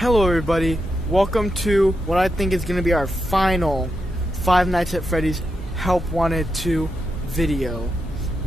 Hello, everybody. Welcome to what I think is going to be our final Five Nights at Freddy's Help Wanted 2 video.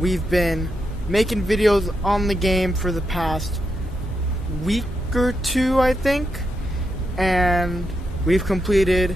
We've been making videos on the game for the past week or two, I think, and we've completed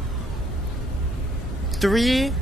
three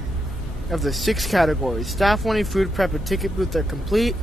of the six categories. Staff wanting food prep and ticket booth are complete.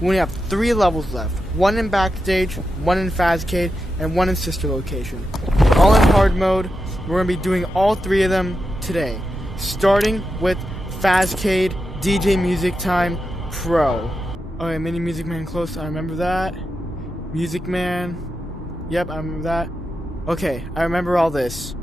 We only have three levels left. One in backstage, one in Fazcade, and one in sister location. All in hard mode. We're gonna be doing all three of them today. Starting with Fazcade DJ Music Time Pro. Okay, Mini Music Man close. I remember that. Music Man. Yep, I remember that. Okay, I remember all this.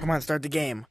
Come on, start the game.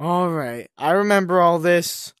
Alright, I remember all this.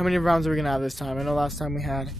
How many rounds are we gonna have this time? I know last time we had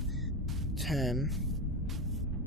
10.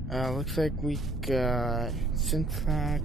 Uh, looks like we got Synfac.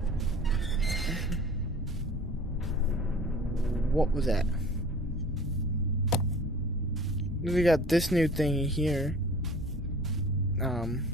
What was that? We got this new thing here. Um.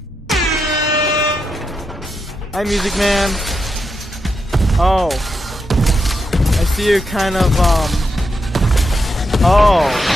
Hi, Music Man. Oh. I see you're kind of, um. Oh.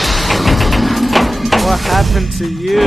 What happened to you?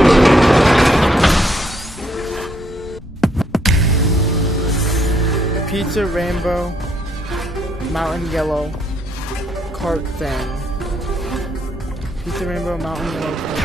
Pizza Rainbow, Mountain Yellow, Cart Thing. Pizza Rainbow, Mountain Yellow, Cart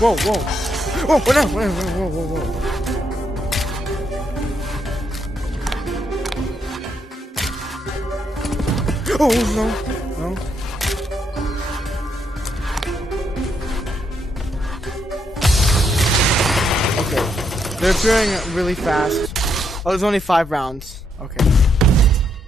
Whoa, whoa. Whoa, whoa, whoa, whoa, whoa, whoa, whoa. Oh, no, no. Okay. They're appearing really fast. Oh, there's only five rounds. Okay.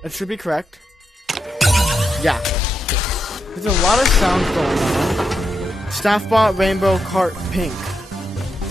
That should be correct. Yeah. There's a lot of sounds going on. Staffbot Rainbow Cart Pink.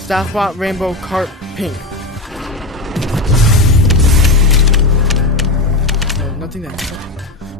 Staffbot Rainbow Cart Pink. No, nothing there.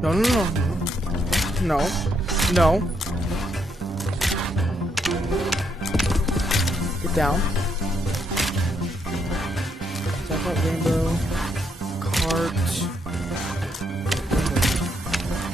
No, no, no, no. No. Get down. Staffbot Rainbow Cart.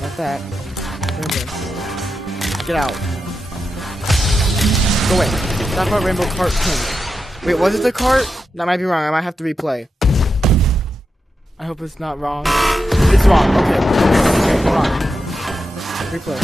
Not that. Rainbow. Get out. Go away. That's my rainbow cart pink. Wait, was it the cart? That might be wrong. I might have to replay. I hope it's not wrong. It's wrong. Okay. Replay.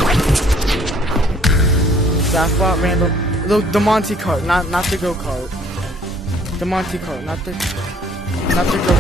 Staffbot rainbow. The, the Monty cart, not not the go kart. The Monty cart, not the not the go.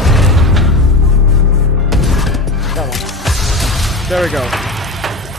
That one. There we go.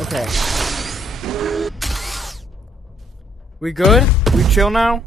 Okay. We good? We chill now?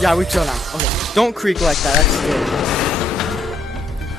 Yeah, we chill now. Okay. Don't creak like that. That's scary.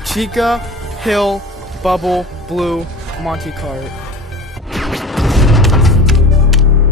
Chica, Hill, Bubble, Blue, Monty Cart.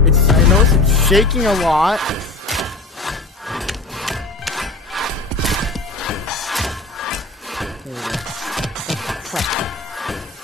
It's I know it's shaking a lot.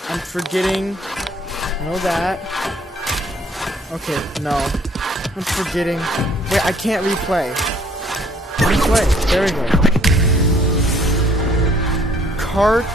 I'm forgetting. Know that. Okay, no. I'm forgetting. Wait, I can't replay. Replay. There we go. Cart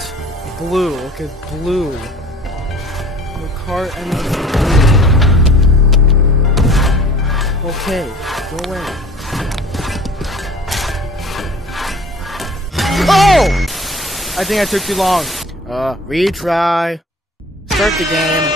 blue. Okay, blue. The cart and. Okay, go away. Oh! I think I took too long. Uh, retry. Start the game.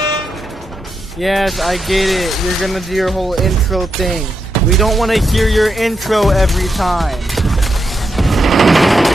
Yes, I get it. You're gonna do your whole intro thing. We don't want to hear your intro every time.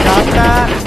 Got that?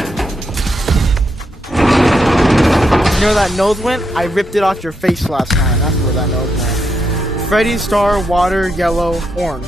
You know where that nose went? I ripped it off your face last time. That's where that nose went. Freddy Star, water, yellow, orange.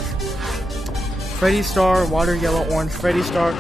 Freddy Star, water, yellow, orange. Freddy Star,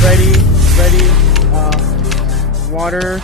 Freddy, Freddy, uh, water,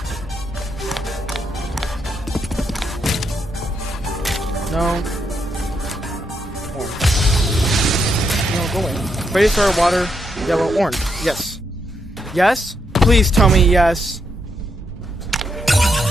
No. Orange. No, go away. Freddy Star, water, yellow, orange. Yes. Yes? Please tell me yes.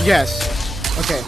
Yes. Okay.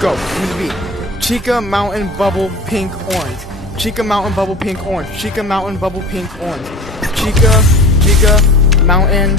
go. Me the beat. Chica Mountain Bubble Pink Orange. Chica Mountain Bubble Pink Orange. Chica Mountain Bubble Pink Orange. Chica, Chica Mountain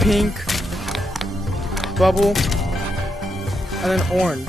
Pink Bubble and then orange.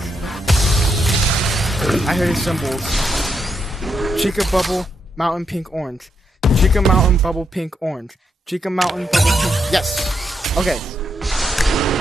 I heard his cymbals. Chica Bubble Mountain Pink Orange. Chica Mountain Bubble Pink Orange. Chica Mountain Bubble Pink. Yes! Okay.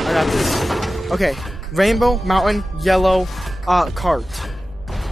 I got this. Okay. Rainbow Mountain Yellow uh, Cart.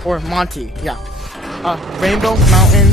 Or Monty, yeah. Uh, Rainbow Mountain.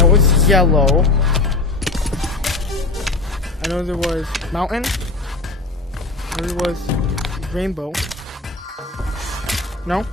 It was yellow. I know there was Mountain. There was Rainbow. No?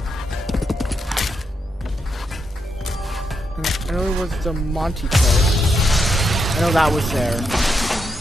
I know there was the Monty cart. I know that was there.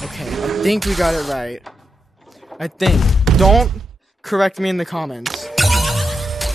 Okay, I think we got it right. I think. Don't correct me in the comments.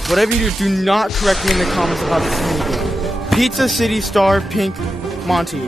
Whatever you do, do not correct me in the comments about this minigame. Pizza City Star Pink Monty.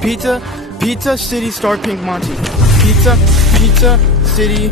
Pizza, Pizza City Star Pink Monty. Pizza, Pizza City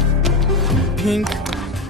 Pink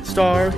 Star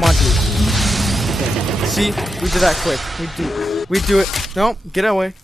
Monty. See, we did that quick. We do, we do it. No, get away.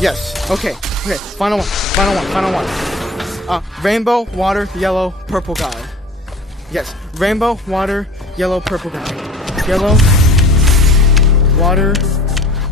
Yes. Okay. Okay. Final one. Final one. Final one. Uh, rainbow, water, yellow, purple guy. Yes. Rainbow, water, yellow, purple guy. Yellow, water,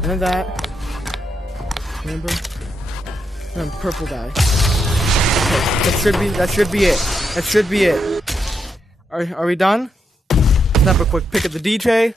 and then that. Rainbow, and then purple guy. Okay. That should be. That should be it. That should be it. Are Are we done? Snap a quick pick of the DJ.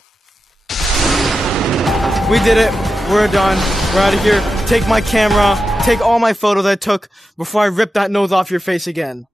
We did it. We're done. We're out of here. Take my camera. Take all my photos I took before I rip that nose off your face again.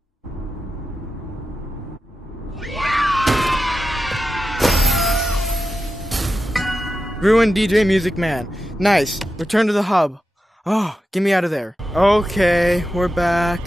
Ruined DJ Music Man. Nice. Return to the hub. Oh, get me out of there. Okay, we're back.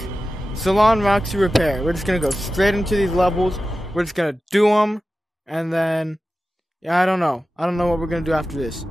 Salon Roxy Repair. We're just gonna go straight into these levels. We're just gonna do them, and then, yeah, I don't know. I don't know what we're gonna do after this.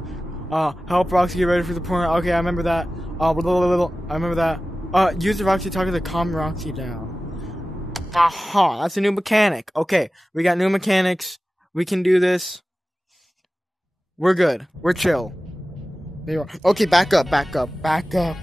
Uh, help Roxy get ready for the porn. Okay, I remember that. Uh. I remember that. Uh, use the Roxy talker to calm Roxy down. Aha, that's a new mechanic. Okay, we got new mechanics. We can do this. We're good. We're chill. There you are. Okay, back up, back up, back up.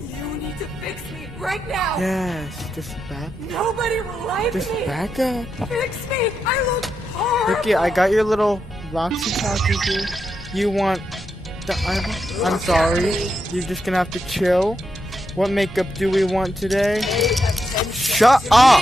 You need to fix me right now. Yes, just back. Nobody will like Just me. back up. Fix me. I look horrible. Okay, I got your little Roxy talker. You want the I'm, I'm sorry. You're just gonna have to chill. What makeup do we want today? Shut up.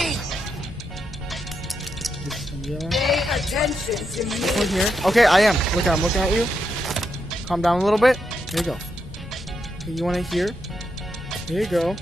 Pay attention to me. Here. Okay, I am. Look, I'm looking at you. Calm down a little bit. There you go. Okay, you want to hear? There you go.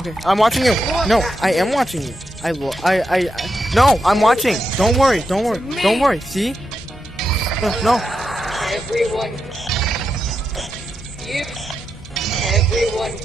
Okay, I'm watching you. No, I am watching you. I lo- I, I, I, no, I'm watching. Don't worry. Don't worry. Don't worry. See? Uh, no. Everyone. You. Everyone.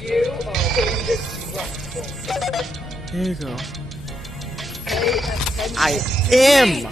You are indestructible. There you go. Pay attention. I am.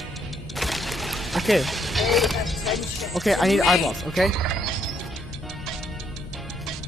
Okay. Okay, I need eyeballs. Okay.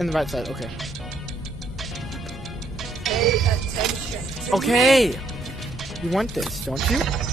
In the right side. Okay. Pay attention. To Okay. You want this, don't you?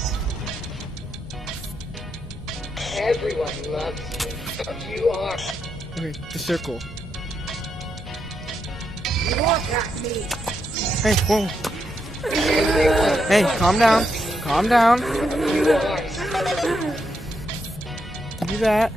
Everyone loves you. You are. Okay. The circle. Look at me. Hey, whoa. Hey, calm down. Calm down. You. Do that.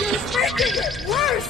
You're making it worse.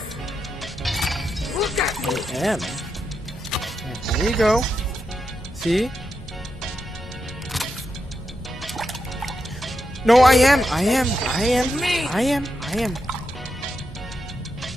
Look at me. I am. There you go. See? No, I am. I am. I am. Me. I am. I am.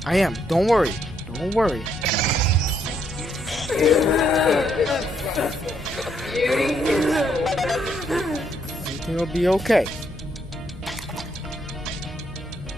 I am. Don't worry. Don't worry. Everything will be okay.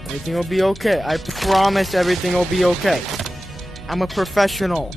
Everything will be okay. I promise everything will be okay. I'm a professional.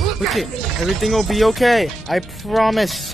Look Look it. Everything will be okay. I promise.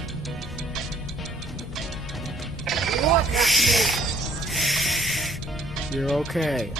You're okay.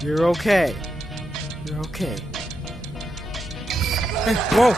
You're okay. You're okay. Hey, whoa!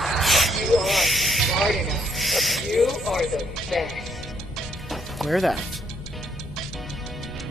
You are smart enough. You are the best. Where that?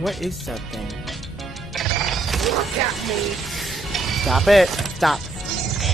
What is that thing? Look at me. Stop it! Stop!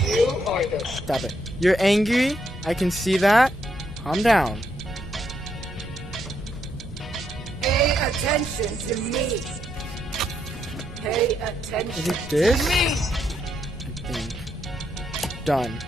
You are the Stop it. You're angry? I can see that. Calm down. Attention to me. Pay attention Is it this? to me. I think. Done.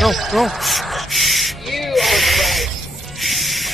No, no! Shh. You are right.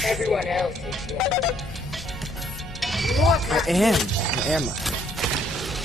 Everyone else is wrong. I am. I am.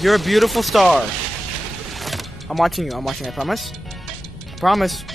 You're a beautiful star. I'm watching you. I'm watching. I promise. I promise.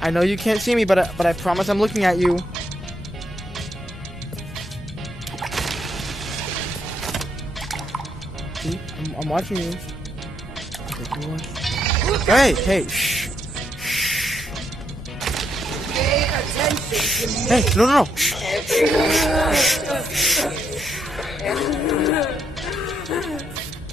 I know you can't see me, but I, but I promise I'm looking at you. See, I'm, I'm watching you. Hey, hey, shh. Pay attention to me. Hey, no, no, no. Shh.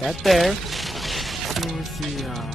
That there. Where's the, uh,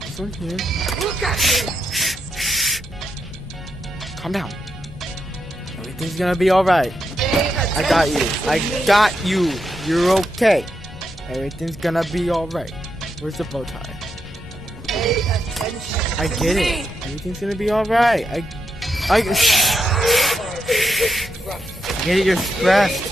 this one here. Look at me. Calm down. Everything's gonna be alright. I got you. I got you. You're okay. Everything's gonna be alright. Where's the bow tie? I get it. Everything's gonna be alright. I, I, shh. I get it. You're stressed.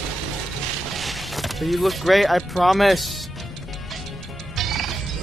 But you look great. I promise.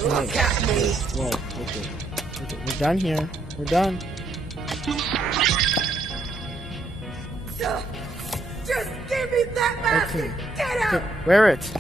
Look at me. Whoa. Okay. okay. We're done here. We're done. Just give me that mask Okay. get out. Okay. Wear it. It's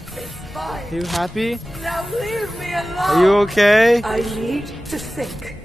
fine. Are you happy? Now leave me alone. Are you okay? I need to think.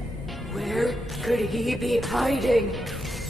Where could he be hiding?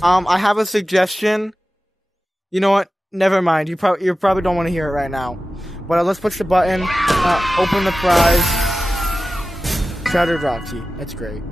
Um, I have a suggestion. You know what? Never mind. You probably you probably don't want to hear it right now. But uh, let's push the button. Uh, open the prize. Shattered Roxy. That's great.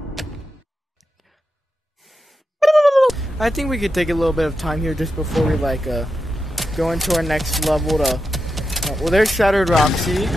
I think we could take a little bit of time here just before we like uh go to our next level to. Uh, well, there's Shattered Roxy.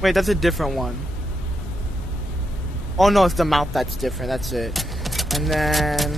Wait, that's a different one. Oh no, it's the mouth that's different. That's it. And then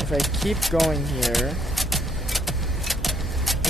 if I keep going here,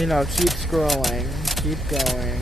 you know, keep scrolling, keep going.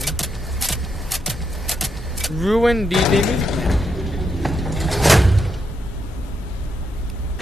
Ruin music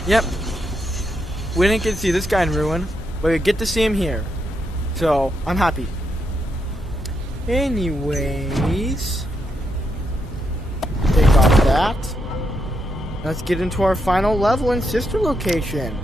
Yep. We didn't get to see this guy in Ruin, but we get to see him here. So, I'm happy. Anyways, take off that. Let's get into our final level and sister location.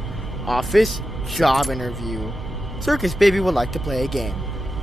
Office job interview. Circus Baby would like to play a game.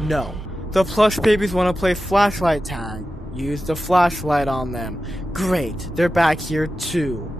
No. The plush babies want to play flashlight tag. Use the flashlight on them. Great, they're back here too.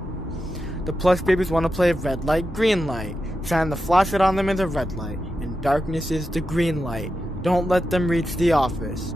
The plush babies want to play red light, green light. Shine the flashlight on them in the red light, and darkness is the green light. Don't let them reach the office.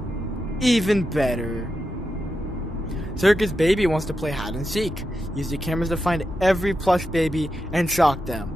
Even better. Circus Baby wants to play hide and seek. Use the cameras to find every plush baby and shock them.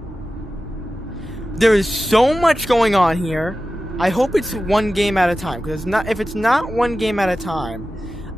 There is so much going on here. I hope it's one game at a time because if it's not one game at a time,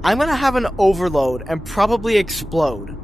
I'm gonna have an overload and probably explode.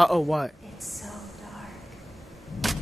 Uh oh, what? it's so dark.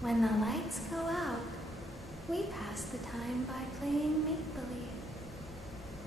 When the lights go out, we pass the time by playing make-believe.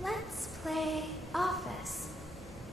Let's play office.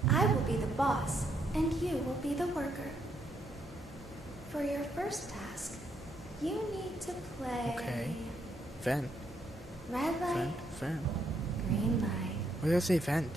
I will be the boss, and you will be the worker. For your first task, you need to play Okay. Vent, red light, vent, vent. green light. What does it say vent?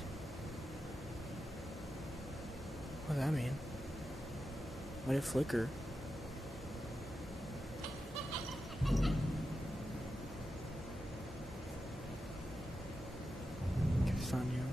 What does that mean? Why did it flicker? Just on you.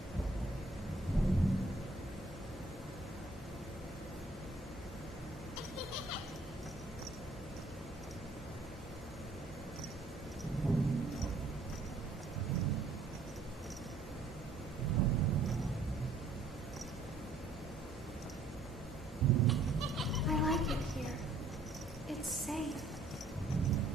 I like it here.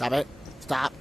Stop it. Stop.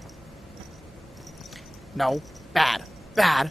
No. Bad. Bad.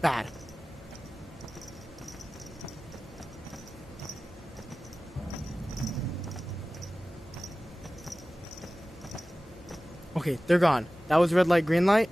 Bad. Okay, they're gone. That was red light, green light?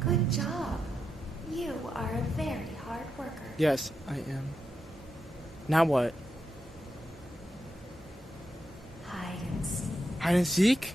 Good job. You are a very hard worker. Yes, I am. Now what? Hide and seek. Hide and seek?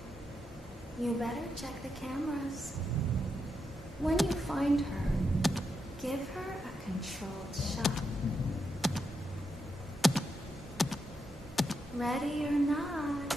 You better check the cameras. When you find her, give her a controlled shot. Ready or not?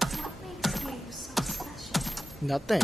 What makes you so special? Nothing.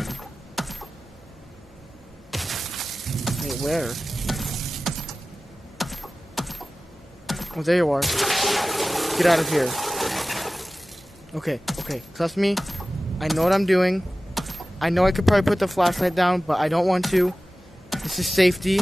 Wait, where? Oh, there you are. Get out of here. Okay, okay. Trust me. I know what I'm doing. I know I could probably put the flashlight down, but I don't want to. This is safety.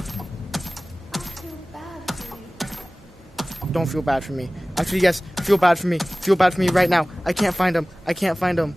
Don't feel bad for me. Actually, yes, feel bad for me. Feel bad for me right now. I can't find him. I can't find him.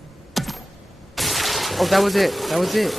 Oh, that was it. That was it.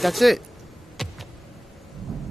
That's it.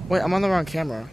Wait, I'm on the wrong camera.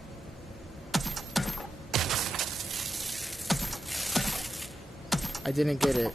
I didn't get it.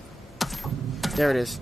There it is.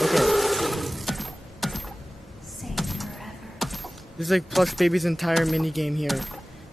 Okay. Safe forever. This is like Plush Baby's entire mini game here.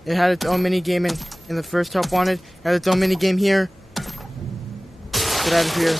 It had its own mini game in, in the first Help Wanted. It had its own mini game here. Get out of here.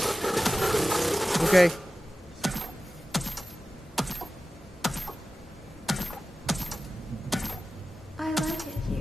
Okay. I like it here.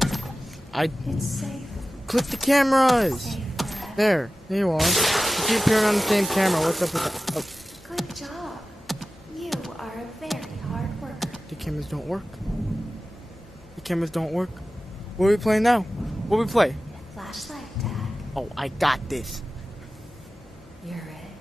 I It's safe. click the cameras. There. There you are. You keep appearing on the same camera. What's up with that? Oh, Good job. You are a very hard worker. the cameras don't work. The cameras don't work. What are we playing now? What we play? Flashlight tag. Oh, I got this. You're it.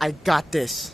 I got this.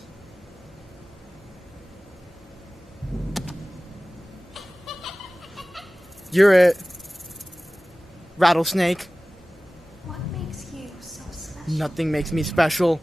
You're it. Rattlesnake. What makes you so special? Nothing makes me special.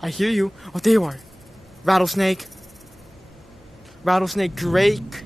I hear you. Oh, there you are. Rattlesnake. Rattlesnake Drake.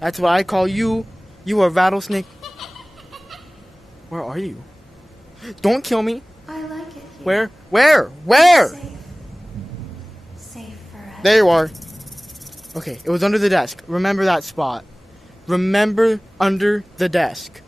That's what I call you. You are Rattlesnake. Where are you? Don't kill me. I like it here. Where? Where? Where? Safe. Safe forever. There you are. Okay, it was under the desk. Remember that spot. Remember under the desk.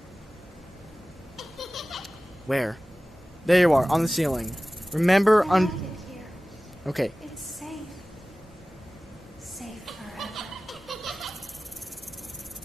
Where? There you are, on the ceiling. Remember on. like it here. Okay, It's safe. Safe forever.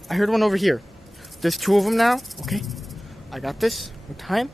I heard one over here. There's two of them now. Okay, I got this. What time?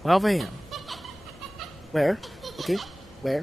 12 a.m. Where? Okay, where?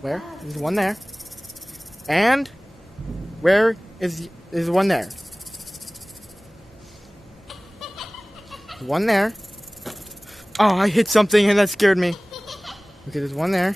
Where? There's one there. And where is is one there? One there. Oh, I hit something and that scared me. Okay, there's one there.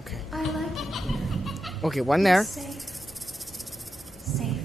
Okay. I like. Okay, one there. Safe. Safe.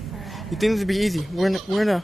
You think this would be easy? We're in we're in a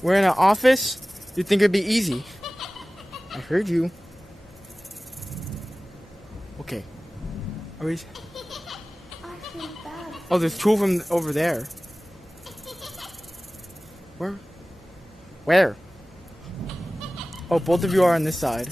we're in an office. You think it'd be easy? I heard you. Okay. Are we? I feel bad. Oh, there's two of them over there. Where? Where? Oh, both of you are on this side.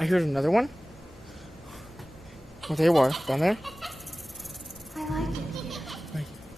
I heard another one. Oh, there you are, down there. I like it here.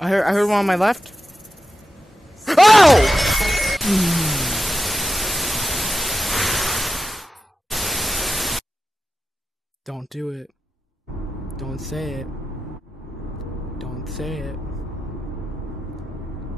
I heard, I heard one on my left. Oh! Don't do it. Don't say it. Don't say it.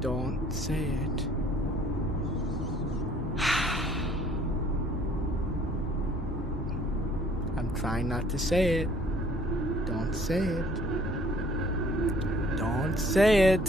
Don't say it. Trying not to say it. Don't say it. Don't say it.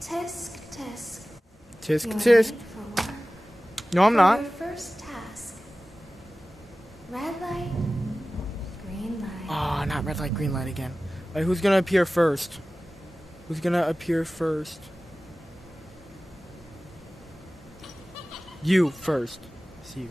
Tisk tisk. Tisk tisk. late for work. No, I'm not. Your first task. Red light, Ah, not red light, green light again. Alright, who's gonna appear first? Who's gonna appear first? You first. See you.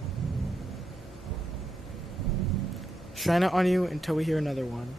Shine it on you until we hear another one.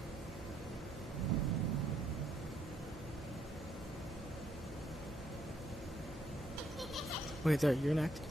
Wait, there, you're next.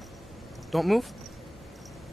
Don't move.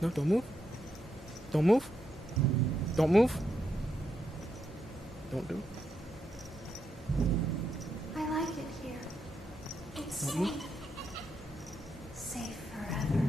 No, don't move. Don't move. Don't move. Don't do. I like it here. It's. Safe forever.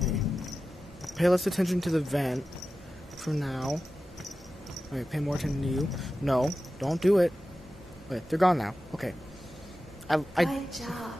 Okay. Pay less attention to the vent for now. Wait, pay more attention to you. No, don't do it. Wait, they're gone now. Okay. I, I Good job.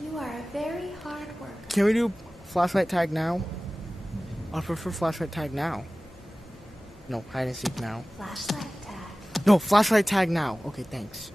You are a very hard worker. can we do flashlight tag now? I'll prefer flashlight tag now. No, hide and seek now. Flashlight tag. No, flashlight tag now. Okay, thanks.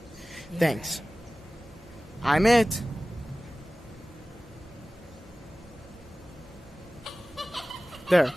You're Thanks. I'm it. There.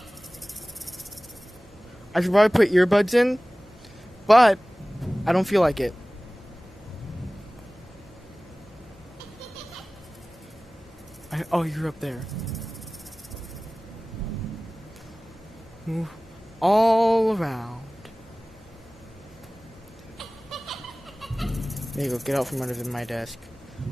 I should probably put earbuds in, but I don't feel like it. I, oh, you're up there. Move all around. There you go. Get out from under my desk.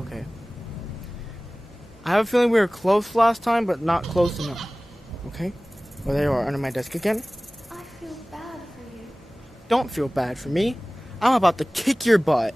Okay. I have a feeling we were close last time, but not close enough. Okay. Well, there you are, under my desk again. I feel bad for you. Don't feel bad for me. I'm about to kick your butt.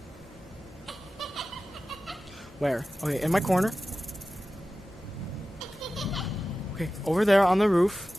Where? Okay, in my corner. Okay, over there on the roof.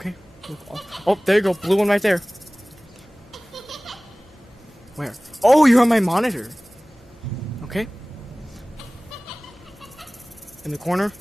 Okay. Oh, oh, there you go. Blue one right there. Where? Oh, you're on my monitor. Okay. In the corner.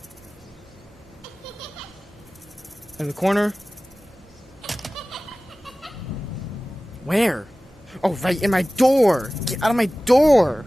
In the corner. Where? Oh, right in my door. Get out of my door.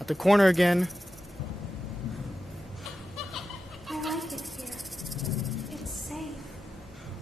At the corner again. I like it here. It's safe.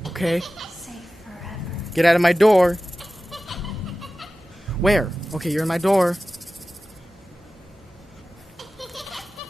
Okay. Safe forever. Get out of my door. Where? Okay, you're in my door.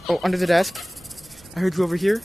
Oh, under the desk. I heard you over here.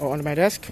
Oh, under my desk.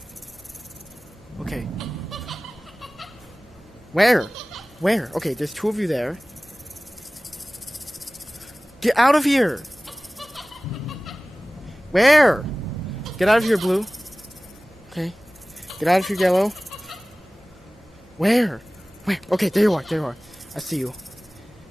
Okay. Where? Where? Okay, there's two of you there. Get out of here! Where? Get out of here, Blue. Okay. Get out of here, Yellow. Where? Where? Okay, there you are. There you are. I see you.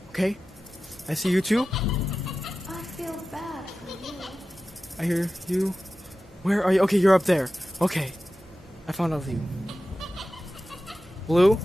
Okay. I see you too. I feel bad for you. I hear you. Where are you? Okay, you're up there. Okay. I found out you. Blue.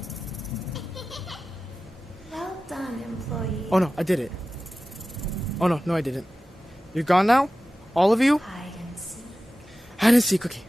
Well done, employee. Oh no, I did it. Oh no, no, I didn't. You're gone now? All of you? Hide and seek. Hide and seek. Okay.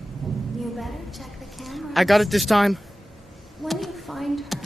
You better check the camera. I got it this time. When you find her,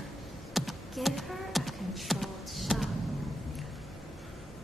give her a controlled shot.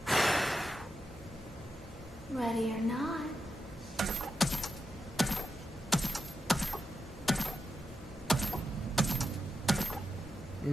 Ready or not,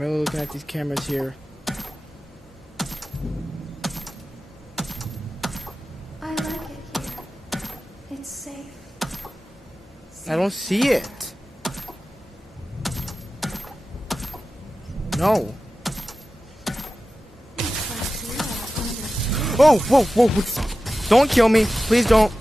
I'm really looking at these cameras here. I like it here. It's safe. I don't see it. No. Looks like you are under Whoa, whoa, whoa, whoa. Don't kill me. Please don't.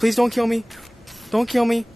Please don't kill me. Don't kill me.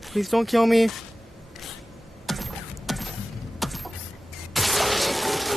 Please don't kill me.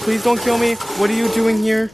Please don't kill me. What are you doing here?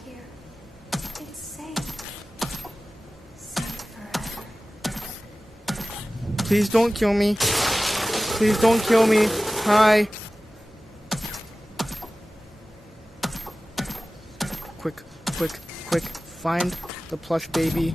Please don't kill me. Please don't kill me. Hi. Quick, quick, quick. Find the plush baby.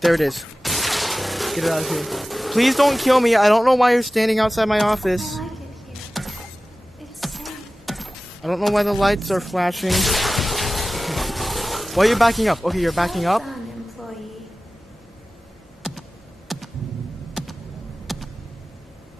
There it is. Get it out of here. Please don't kill me. I don't know why you're standing outside my office. I like it here. It's safe. I don't know why the lights are flashing. Why are you backing up? Okay, you're backing up. done, employee.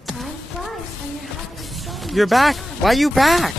Time flies when you're having so much You're back. Why are you back?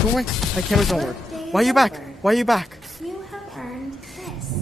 Don't worry. My cameras don't work. Why are you back? Why are you back? You have earned this.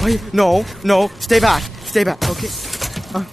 Why? No, no. Stay back. Stay back. Okay. Uh,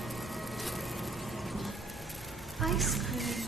Ice cream.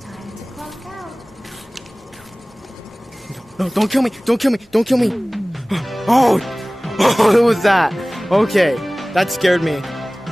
Time to clock out. No, don't kill me. Don't kill me. Don't kill me. Oh, oh, it was that. Okay, that scared me.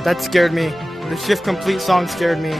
That scared me. The shift complete song scared me.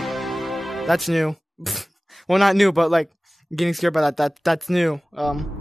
That's new. well, not new, but like getting scared by that. That that's new. Um.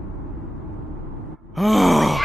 Oh.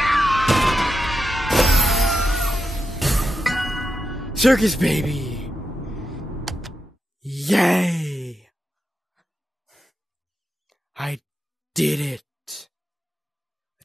Circus baby. Yay. I did it.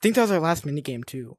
Think that was our last minigame too.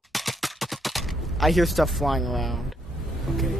I hear stuff flying around. Okay.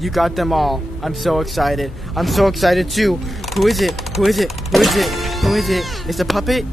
You got them all. I'm so excited. I'm so excited too. Who is it? Who is it? Who is it? Who is it? It's a puppet?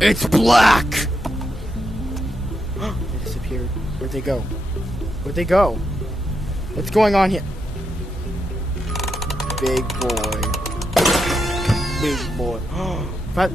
It's black! they disappeared. Where'd they go? Where'd they go? What's going on here? Big boy. Big boy. Fat.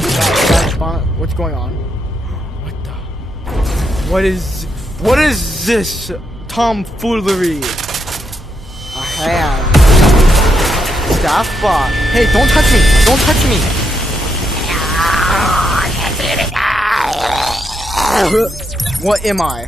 Fat Bon- What's going on? What the? What is? What is this tomfoolery? A hand. Staff bot. Hey, don't touch me! Don't touch me! What am I?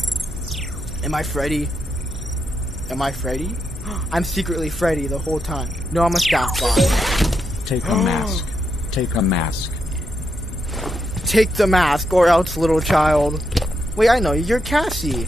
Am I Freddy? Am I Freddy? I'm secretly Freddy the whole time. No, I'm a staff bot. Take a mask. Take a mask. Take the mask or else, little child. Wait, I know you. You're Cassie.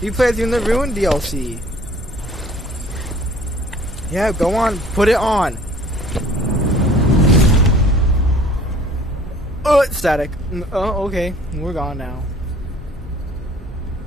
You played in the Ruin DLC. Yeah, go on. Put it on. Oh, it's static. Oh, okay. We're gone now.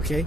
Okay.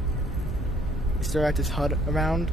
We still at this HUD around.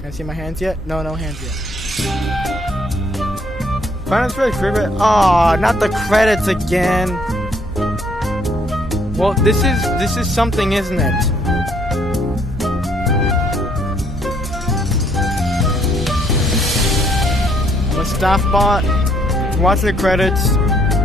Can I see my hands yet? No, no hands yet. Finance for favorite. Aw, not the credits again. Well, this is this is something, isn't it? A staff bot. The credits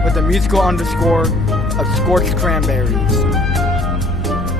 with the musical underscore of Scorched Cranberries.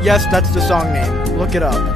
Yes, that's the song name. Look it up.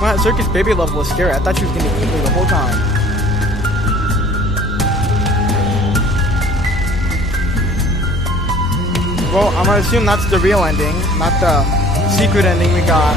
Wow, Circus Baby level was scary. I thought she was gonna eat me the whole time. Well, I'm gonna assume that's the real ending, not the secret ending we got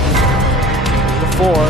before.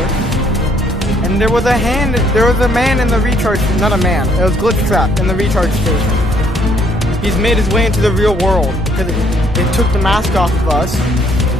And there was a hand, there was a man in the recharge, not a man, it was Glitchtrap in the recharge station. He's made his way into the real world because it took the mask off of us.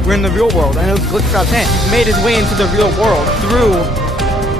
We're in the real world, and it was Glitchtrap's hand. He's made his way into the real world through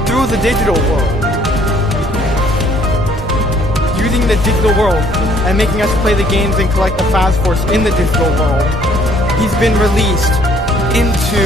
through the digital world, using the digital world and making us play the games and collect the fast force in the digital world. He's been released into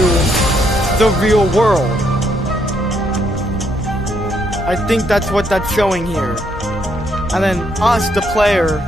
the real world. I think that's what that's showing here. And then us, the player,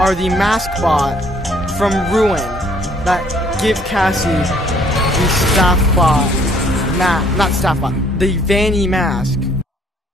are the mask bot from Ruin that give Cassie the staff bot, ma- not staff bot, the Vanny mask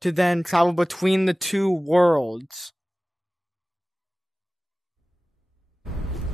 to then travel between the two worlds.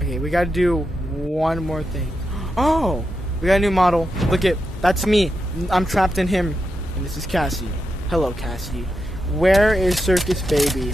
Okay, we gotta do one more thing. Oh, we got a new model. Look at that's me. I'm trapped in him, and this is Cassie. Hello, Cassie. Where is Circus Baby?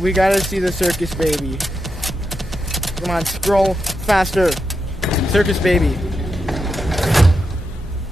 We gotta see the Circus Baby. Come on, scroll faster. Circus Baby.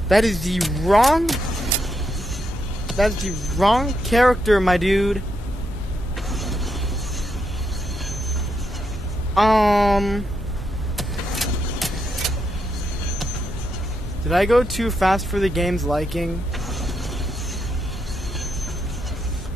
That is the wrong. That's the wrong character, my dude. Um. Did I go too fast for the game's liking?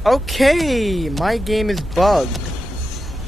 Okay, my game is bugged.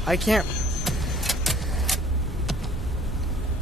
I can't.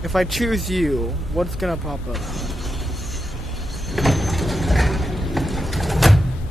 If I choose you, what's gonna pop up?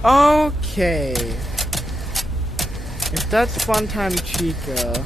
Okay. If that's Funtime Chica,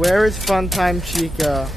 where is Funtime Chica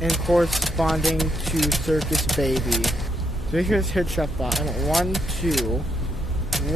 and corresponding to Circus Baby? So here's Headshot Bot. Want one, two,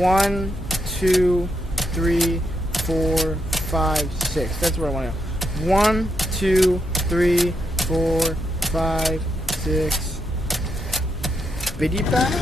one, two, three, four, five, six. That's where I want to go. One, two, three, four, five, six. Bidybab?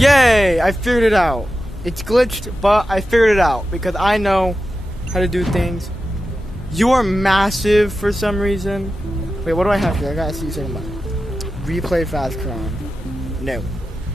Yay! I figured it out. It's glitched, but I figured it out because I know how to do things. You are massive for some reason. Wait, what do I have here? I gotta see something. Replay fast cron. No.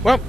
Well,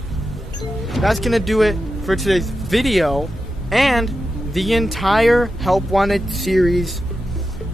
that's gonna do it for today's video and the entire Help Wanted series.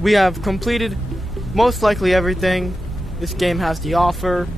We have completed most likely everything this game has to offer.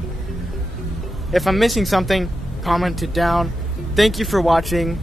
If I'm missing something, comment it down. Thank you for watching.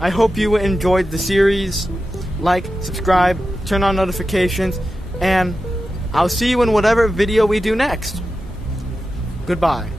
I hope you enjoyed the series. Like, subscribe, turn on notifications, and I'll see you in whatever video we do next. Goodbye.